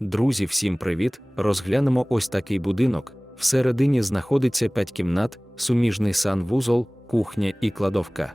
Друзі, всім привіт! Розглянемо ось такий будинок. Всередині знаходиться 5 кімнат, суміжний санвузол, кухня і кладовка.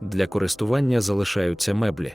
Для користування залишаються меблі.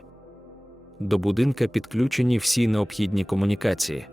До будинка підключені всі необхідні комунікації.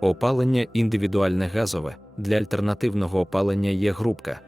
Опалення індивідуальне газове, для альтернативного опалення є грубка.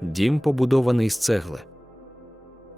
Дім побудований з цегли.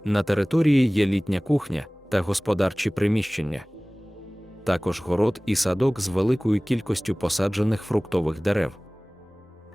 На території є літня кухня та господарчі приміщення. Також город і садок з великою кількістю посаджених фруктових дерев.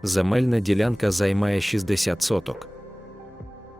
Земельна ділянка займає 60 соток.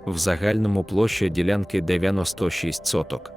В загальному площа ділянки 96 соток.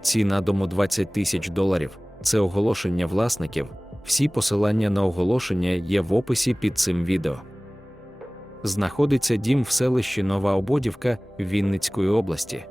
Ціна дому 20 тисяч доларів. Це оголошення власників. Всі посилання на оголошення є в описі під цим відео. Знаходиться дім в селищі Нова Ободівка Вінницької області.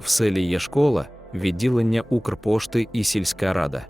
В селі є школа, відділення Укрпошти і сільська рада.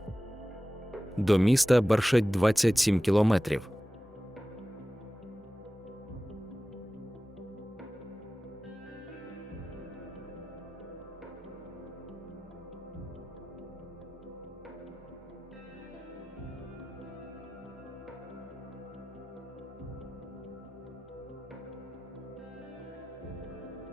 До міста Бершать 27 кілометрів.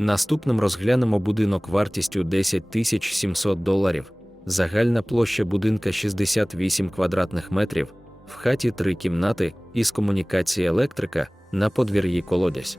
Наступним розглянемо будинок вартістю 10 тисяч 700 доларів. Загальна площа будинка 68 квадратних метрів, в хаті три кімнати із комунікації електрика на подвір'ї колодязь.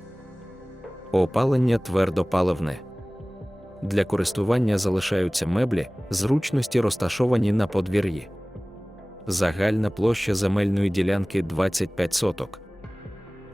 Опалення твердопаливне. Для користування залишаються меблі, зручності розташовані на подвір'ї. Загальна площа земельної ділянки 25 соток.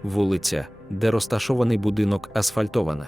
Вулиця, де розташований будинок асфальтована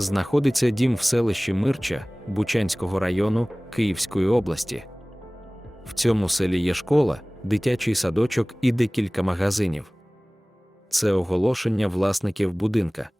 знаходиться дім в селищі Мирча Бучанського району Київської області. В цьому селі є школа, дитячий садочок і декілька магазинів. Це оголошення власників будинка.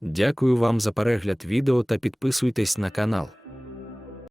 Дякую вам за перегляд відео та підписуйтесь на канал.